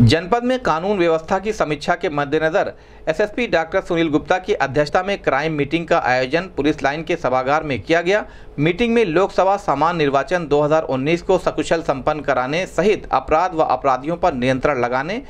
जनपद में कानून व्यवस्था की समीक्षा के मद्देनजर एसएसपी डॉक्टर सुनील गुप्ता की अध्यक्षता में क्राइम मीटिंग का आयोजन पुलिस लाइन के सभागार में किया गया। मीटिंग में लोकसभा सामान्य निर्वाचन 2019 को सकुशल संपन्न कराने सहित अपराध व अपराधियों पर नियंत्रण लगाने,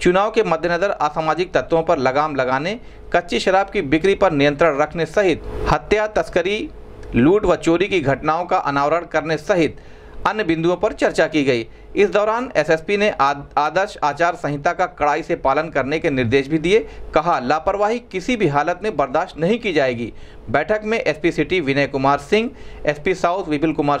चुनाव के मद्देनजर असामाजिक तत्वों पर लगाम लगाने, कच्ची शराब की बिक्री पर नियंत्रण रखने सहित हत्या, तस्करी, लूट व चोरी की घटनाओं का अनावरण करने सहित अन्य बिंदुओं पर चर्चा की गई। इस दौरान एसएसपी ने आदर्श आचार संहिता का कड़ाई से पालन करने के निर्देश भी दिए, कहा, लापरवाही किसी भी हालत में बर्दाश्त नहीं की जाएगी। बैठक में SP city Vinay Kumar Singh, SP south Vipil Kumar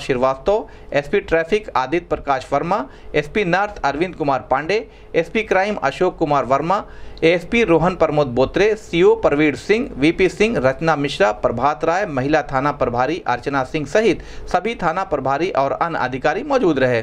Srivastava, SP traffic Aditya Prakash Verma, SP north Arvind Kumar Pandey, SP crime Ashok Kumar Verma ASP Rohan Pramod Botre, CO Parveer Singh, VP Singh, Rachna Mishra, Prabhat Rai, महिला थाना प्रभारी अर्चना सिंह सहित सभी थाना प्रभारी और अन्य अधिकारी मौजूद रहे।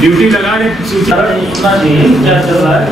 ड्यूटी लगा रहे पूछना चाहिए क्या चल रहा है?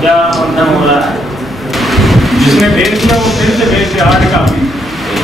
क्या मतलब हो रहा है? जिसने भेज दिया वो फिर से भेज दिया हार्ड कापी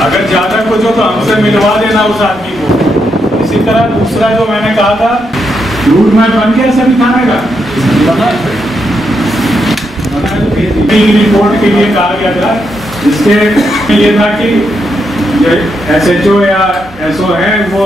अगर ज़्यादा कुछ हो तो हमसे मिलवा देना उस आदमी को। इसी तरह दूसरा जो मैंने कहा था रूट मैप बन गया सभी थाने का। रिपोर्ट के लिए कहा गया था जिसके ये था कि एस एच ओ या एस ओ है वो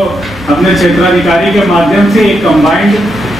अपने क्षेत्राधिकारी के माध्यम से एक कंबाइंड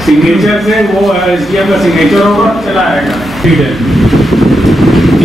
सिग्नेचर से वो एस डी एम का सिग्नेचर होगा, चला आएगा। ठीक है।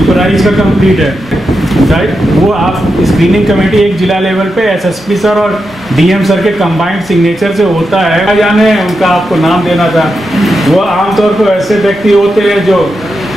प्राइस का कंप्लीट है। वो आप स्क्रीनिंग कमेटी एक जिला लेवल पे एसएसपी सर और डीएम सर के कंबाइंड सिग्नेचर से होता है। जाने उनका आपको नाम देना था। वो आमतौर पर ऐसे व्यक्ति होते हैं जो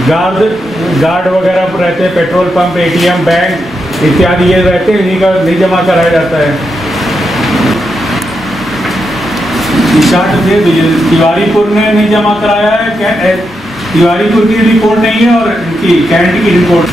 गार्ड गार्ड वगैरह रहते हैं पेट्रोल पंप एटीएम बैंक इत्यादि ये रहते हैं, इन्हीं का नहीं जमा कराया जाता है। तिवारीपुर ने नहीं जमा कराया है तिवारीपुर की रिपोर्ट नहीं है और इनकी, कैंट की रिपोर्ट।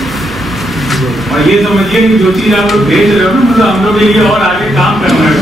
और ये समझिए कि जो चीज़ आप लोग भेज रहे हो ना मतलब हम लोग ये और आगे काम करना है।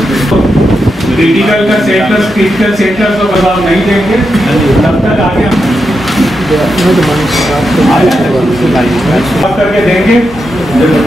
क्रिटिकल का सेंटर क्रिटिकल सेंटर तो बदलाव नहीं देंगे। तब तक आगे हम करके देंगे।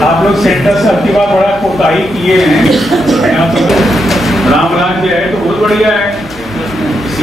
आप लोग सेंटर से अति बार बड़ा कोताही किए हैं। राम राज है तो बहुत बढ़िया है।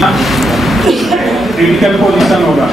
क्रिटिकल पोजीशन होगा।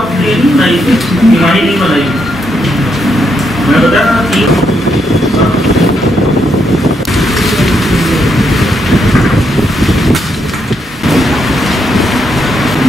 आपने नहीं बनाई थी बीमारी नहीं बनाई मैं बता रहा कि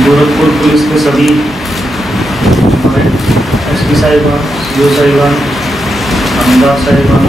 गोरखपुर पुलिस के सभी एस पी साहिबान सी ओ साहिबान अहमदाब साहिबान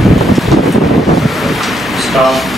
स्टाफ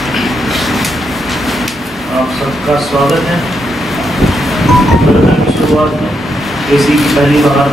सबका स्वागत है। की शुरुआत में एसी की पहली बार।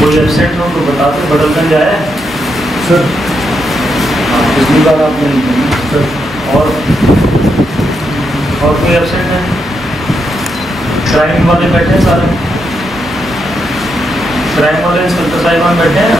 कोई एबसेंट हो तो बता दो बदलगंज आया सर हाँ पिछली बार आप नहीं सर और और कोई एबसेंट है? क्राइम वाले बैठे हैं सारे? क्राइम वाले इंस्पेक्टर साहिबान बैठे हैं?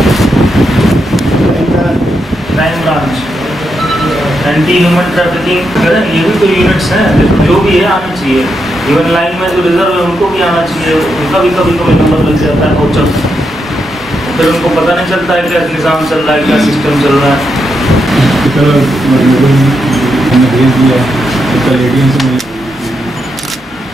Crime branch anti human trafficking ये भी तो यूनिट्स हैं जो भी है आनी चाहिए। इवन लाइन में जो रिज़र्व है उनको भी आना चाहिए। उनका भी कभी कभी नंबर लग जाता है और फिर उनको पता नहीं चलता है क्या निज़ाम चल रहा है क्या सिस्टम चल रहा है।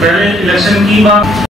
पहले इलेक्शन की बात